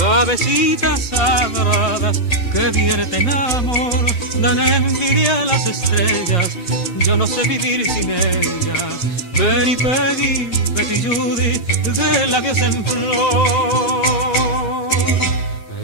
gotas que vierten amor, dan envidia a las estrellas, yo no sé vivir sin ellas. Benny Peggy, Betty Judy, de labios en flor.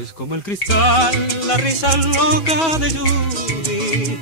Es como el cristal, la risa loca de Judy,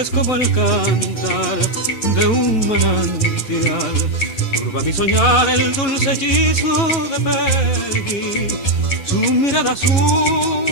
es como el cantar de un manantial. Turba mi soñar el dulce hechizo de Peggy, mirada azul,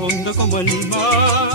honda como el mar.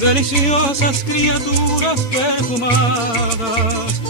Deliciosas criaturas perfumadas,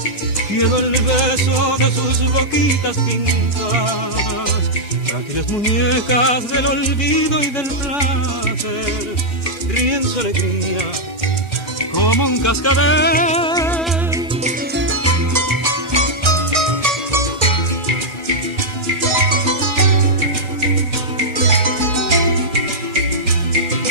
quiero el beso de sus boquitas pintadas, frágiles muñecas del olvido y del placer, ríen su alegría como un cascabel.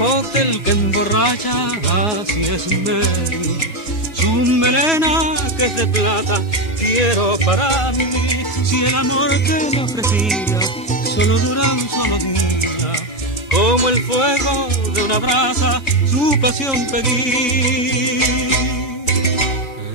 Cóctel que emborracha, así es Mary. Su melena que es de plata, quiero para mí. Si el amor que me ofrecía solo dura un solo día, como el fuego de una brasa, su pasión pedí.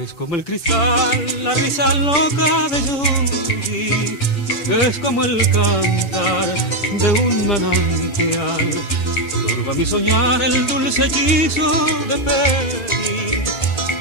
Es como el cristal, la risa loca de Yuki, es como el cantar de un manantial. Turba mi soñar el dulce hechizo de Peggy,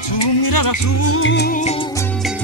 su mirada azul,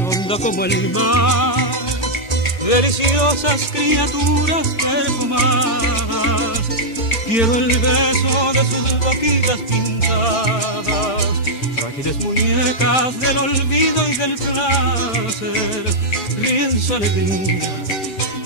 honda como el mar. Deliciosas criaturas perfumadas, quiero el beso de sus boquitas pintadas, frágiles muñecas del olvido y del placer, ríen su alegría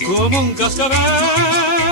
como un cascabel.